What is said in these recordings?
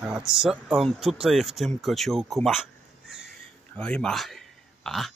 A co on tutaj w tym kociołku ma? Oj ma. A,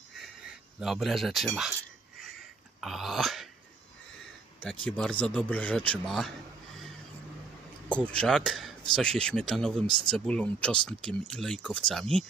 dobre rzeczy ma. A, takie bardzo dobre rzeczy ma. Kurczak w sosie śmietanowym z cebulą, czosnkiem i lejkowcami.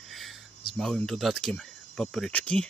Z małym dodatkiem papryczki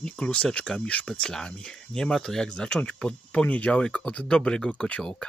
i kluseczkami, szpeclami. Nie ma to jak zacząć poniedziałek od dobrego kociołka.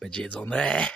Będzie jedzone.